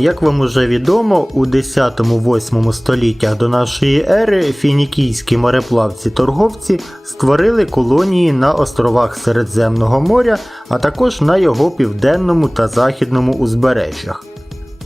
Як вам уже відомо, у 10-8 століттях до нашої ери фінікійські мореплавці-торговці створили колонії на островах Середземного моря, а також на його південному та західному узбережжях.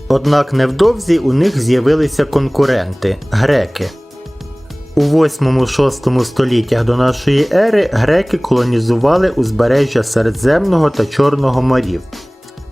Однак невдовзі у них з'явилися конкуренти греки. У 8-6 століттях до нашої ери греки колонізували узбережжя Середземного та Чорного морів.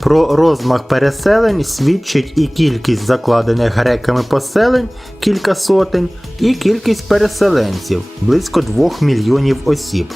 Про розмах переселень свідчить і кількість закладених греками поселень кілька сотень, і кількість переселенців близько 2 мільйонів осіб.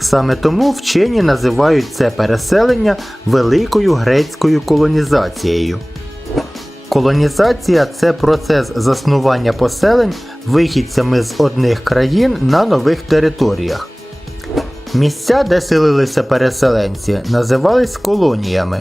Саме тому вчені називають це переселення великою грецькою колонізацією. Колонізація це процес заснування поселень вихідцями з одних країн на нових територіях. Місця, де селилися переселенці, називались колоніями,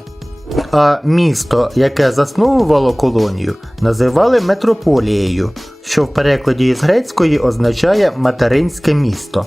а місто, яке засновувало колонію, називали метрополією, що в перекладі із грецької означає материнське місто.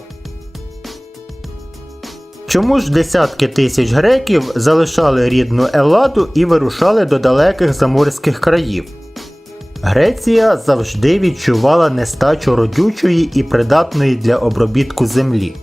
Чому ж десятки тисяч греків залишали рідну Елладу і вирушали до далеких заморських країв? Греція завжди відчувала нестачу родючої і придатної для обробітку землі.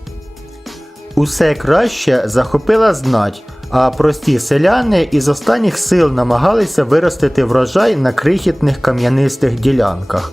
Усе краще захопила знать, а прості селяни із останніх сил намагалися виростити врожай на крихітних кам'янистих ділянках.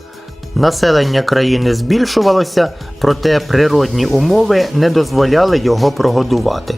Населення країни збільшувалося, проте природні умови не дозволяли його прогодувати.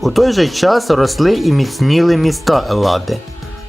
У той же час росли і міцніли міста Еллади.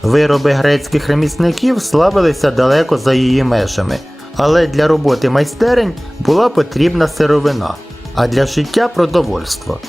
Вироби грецьких ремісників славилися далеко за її межами, але для роботи майстерень була потрібна сировина, а для життя продовольство.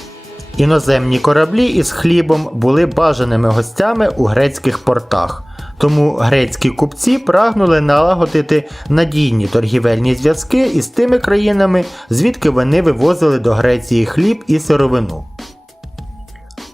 Іноземні кораблі із хлібом були бажаними гостями у грецьких портах, тому грецькі купці прагнули налагодити надійні торгівельні зв'язки із тими країнами, звідки вони вивозили до Греції хліб і сировину.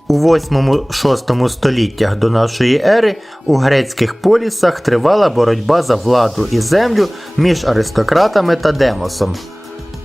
У 8-6 століттях до нашої ери у грецьких полісах тривала боротьба за владу і землю між аристократами та демосом.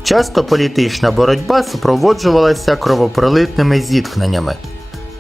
Часто політична боротьба супроводжувалася кровопролитними зіткненнями.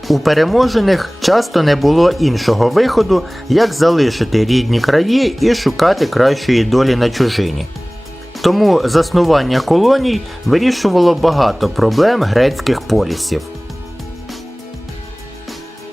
У переможених часто не було іншого виходу, як залишити рідні краї і шукати кращої долі на чужині. Тому заснування колоній вирішувало багато проблем грецьких полісів.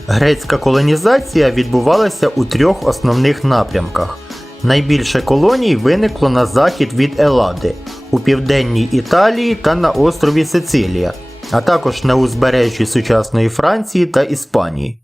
Грецька колонізація відбувалася у трьох основних напрямках. Найбільше колоній виникло на захід від Елади, у південній Італії та на острові Сицилія, а також на узбережжі сучасної Франції та Іспанії.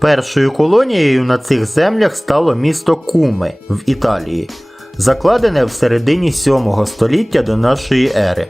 Першою колонією на цих землях стало місто Куми в Італії, закладене в середині 7 століття до нашої ери.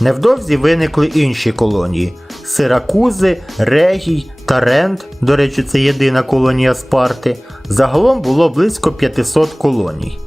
Невдовзі виникли інші колонії Сиракузи, Регій, Тарент, до речі, це єдина колонія Спарти. Загалом було близько 500 колоній.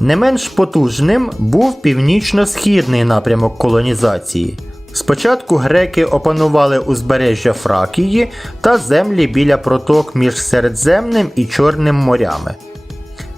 Не менш потужним був північно-східний напрямок колонізації. Спочатку греки опанували узбережжя Фракії та землі біля проток між Середземним і Чорним морями.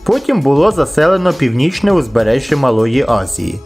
Потім було заселено північне узбережжя Малої Азії.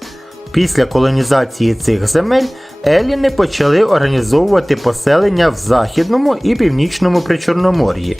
Після колонізації цих земель еліни почали організовувати поселення в Західному і Північному Причорномор'ї.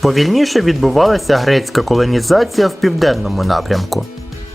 Повільніше відбувалася грецька колонізація в південному напрямку.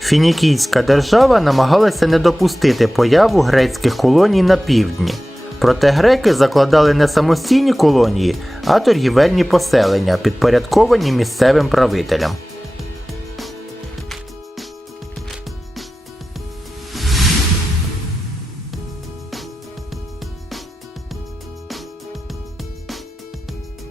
Фінікійська держава намагалася не допустити появу грецьких колоній на півдні. Проте греки закладали не самостійні колонії, а торгівельні поселення, підпорядковані місцевим правителям.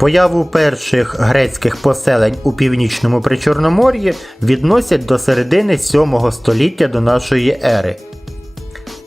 Появу перших грецьких поселень у північному Причорномор'ї відносять до середини 7 століття до нашої ери.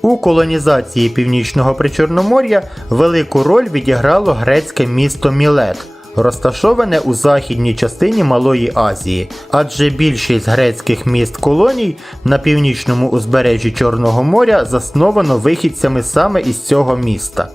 У колонізації північного Причорномор'я велику роль відіграло грецьке місто Мілет, розташоване у західній частині Малої Азії, адже більшість грецьких міст колоній на північному узбережжі Чорного моря засновано вихідцями саме із цього міста.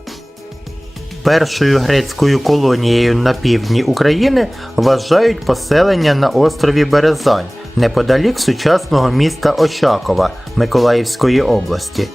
Першою грецькою колонією на півдні України вважають поселення на острові Березань неподалік сучасного міста Очакова Миколаївської області.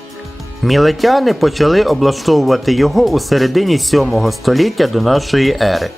Мілетяни почали облаштовувати його у середині 7 століття до нашої ери.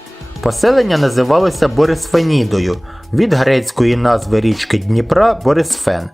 Поселення називалося Борисфенідою від грецької назви річки Дніпра Борисфен.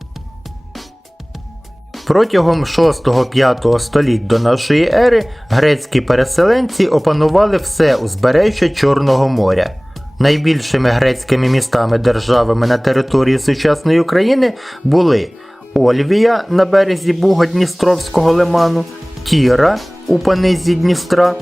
Протягом 6-5 століть до нашої ери грецькі переселенці опанували все узбережжя Чорного моря. Найбільшими грецькими містами державами на території сучасної України були Ольвія на березі Буго-Дністровського лиману, Тіра у понизі Дністра,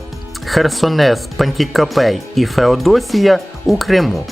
Херсонес, Пантікапей і Феодосія у Криму.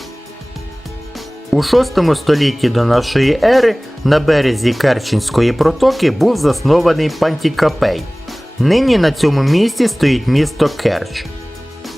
У 6 столітті до нашої ери на березі Керченської протоки був заснований Пантікапей. Нині на цьому місці стоїть місто Керч.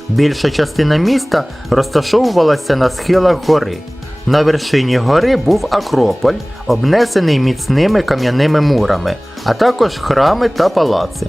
Більша частина міста розташовувалася на схилах гори. На вершині гори був Акрополь, обнесений міцними кам'яними мурами, а також храми та палаци.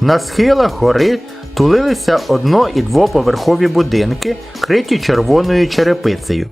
На схилах гори тулилися одно- і двоповерхові будинки, криті червоною черепицею.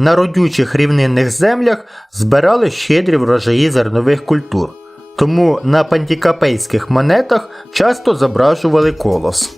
На родючих рівнинних землях збирали щедрі врожаї зернових культур, тому на пантікапейських монетах часто зображували колос.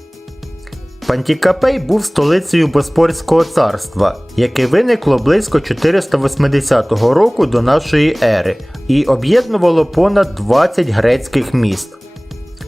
Пантікапей був столицею Боспорського царства, яке виникло близько 480 року до нашої ери і об'єднувало понад 20 грецьких міст.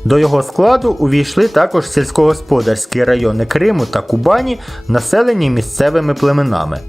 До його складу увійшли також сільськогосподарські райони Криму та Кубані, населені місцевими племенами.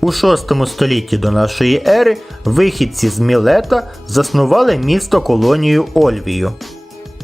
У 6 столітті до нашої ери вихідці з Мілета заснували місто колонію Ольвію.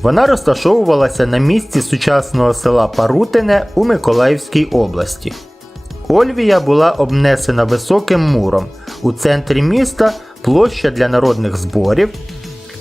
Вона розташовувалася на місці сучасного села Парутине у Миколаївській області. Ольвія була обнесена високим муром. У центрі міста площа для народних зборів.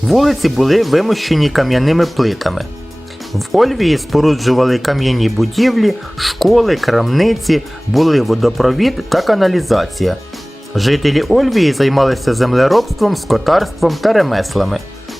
Вулиці були вимощені кам'яними плитами. В Ольвії споруджували кам'яні будівлі, школи, крамниці, були водопровід та каналізація. Жителі Ольвії займалися землеробством, скотарством та ремеслами.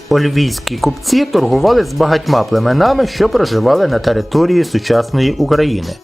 Ольвійські купці торгували з багатьма племенами, що проживали на території сучасної України.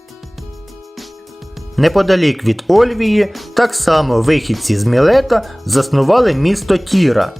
Неподалік від Ольвії, так само вихідці з Мілета заснували місто Тіра.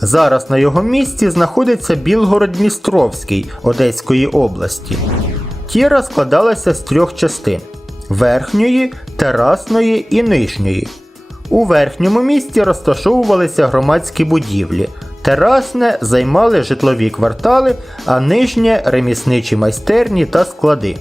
Зараз на його місці знаходиться Білгород-Дністровський Одеської області. Тіра складалася з трьох частин верхньої, терасної і нижньої. У верхньому місті розташовувалися громадські будівлі. Терасне займали житлові квартали, а нижнє ремісничі майстерні та склади.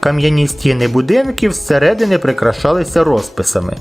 Кам'яні стіни будинків зсередини прикрашалися розписами.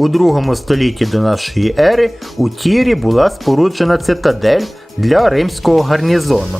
У другому столітті до нашої ери у Тірі була споруджена цитадель для римського гарнізону.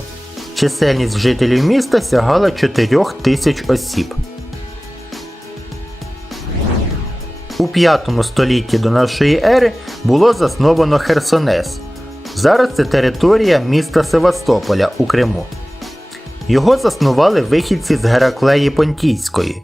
Чисельність жителів міста сягала 4 тисяч осіб. У 5 столітті до нашої ери було засновано Херсонес. Зараз це територія міста Севастополя у Криму. Його заснували вихідці з Гераклеї Понтійської.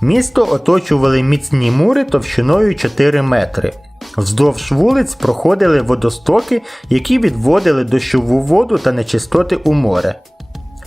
Місто оточували міцні мури товщиною 4 метри. Вздовж вулиць проходили водостоки, які відводили дощову воду та нечистоти у море.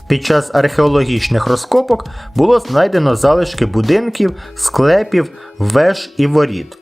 Під час археологічних розкопок було знайдено залишки будинків, склепів, веж і воріт.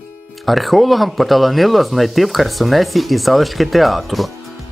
Археологам поталанило знайти в Херсонесі і залишки театру.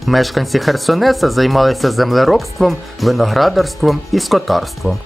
Мешканці Херсонеса займалися землеробством, виноградарством і скотарством.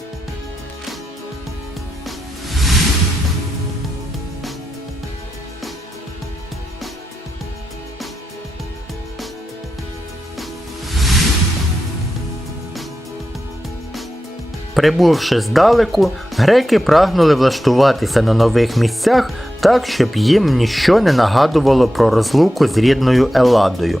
Прибувши здалеку, греки прагнули влаштуватися на нових місцях так, щоб їм ніщо не нагадувало про розлуку з рідною Еладою.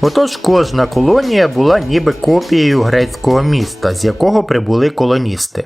Отож кожна колонія була ніби копією грецького міста, з якого прибули колоністи.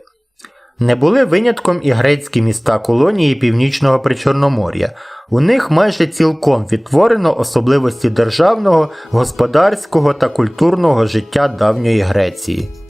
Не були винятком і грецькі міста колонії Північного Причорномор'я. У них майже цілком відтворено особливості державного, господарського та культурного життя давньої Греції.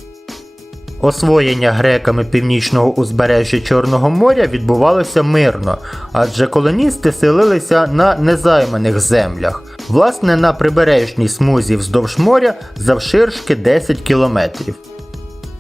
Освоєння греками північного узбережжя Чорного моря відбувалося мирно, адже колоністи селилися на незайманих землях, власне на прибережній смузі вздовж моря завширшки 10 кілометрів.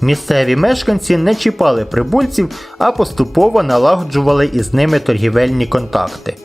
Місцеві мешканці не чіпали прибульців, а поступово налагоджували із ними торгівельні контакти.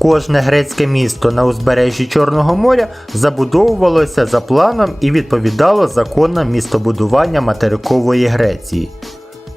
Кожне грецьке місто на узбережжі Чорного моря забудовувалося за планом і відповідало законам містобудування материкової Греції.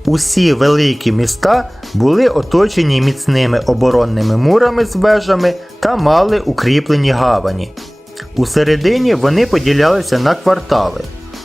Усі великі міста були оточені міцними оборонними мурами з вежами та мали укріплені гавані. У середині вони поділялися на квартали.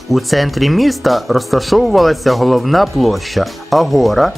У центрі міста розташовувалася головна площа Агора,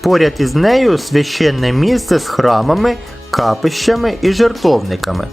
поряд із нею священне місце з храмами, капищами і жертовниками.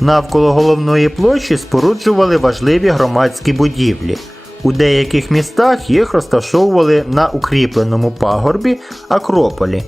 Навколо головної площі споруджували важливі громадські будівлі. У деяких містах їх розташовували на укріпленому пагорбі Акрополі.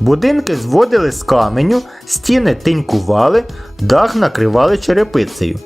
Будинки зводили з каменю, стіни тинькували, дах накривали черепицею.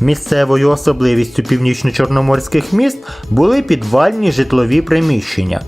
Місцевою особливістю північно-чорноморських міст були підвальні житлові приміщення.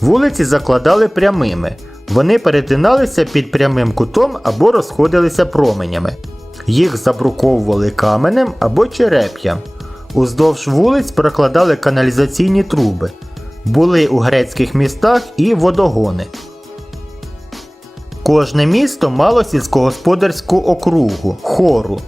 Вулиці закладали прямими. Вони перетиналися під прямим кутом або розходилися променями. Їх забруковували каменем або череп'ям. Уздовж вулиць прокладали каналізаційні труби. Були у грецьких містах і водогони. Кожне місто мало сільськогосподарську округу хору.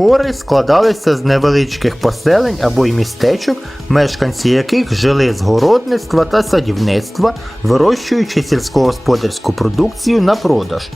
Хори складалися з невеличких поселень або й містечок, мешканці яких жили з городництва та садівництва, вирощуючи сільськогосподарську продукцію на продаж.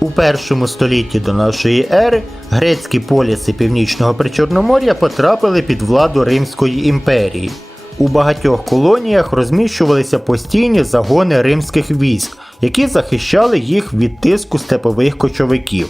У першому столітті до нашої ери грецькі поліси північного причорномор'я потрапили під владу Римської імперії. У багатьох колоніях розміщувалися постійні загони римських військ, які захищали їх від тиску степових кочовиків.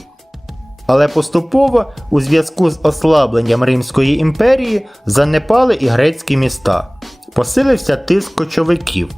Але поступово, у зв'язку з ослабленням Римської імперії, занепали і грецькі міста. Посилився тиск кочовиків.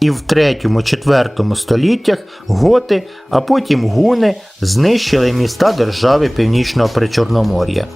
І в 3-4 століттях готи, а потім гуни знищили міста держави Північного Причорномор'я.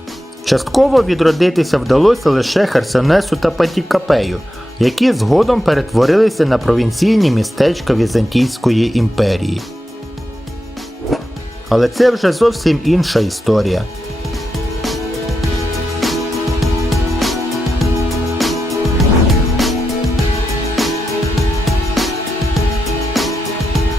Частково відродитися вдалося лише Херсонесу та Патікапею, які згодом перетворилися на провінційні містечка Візантійської імперії. Але це вже зовсім інша історія.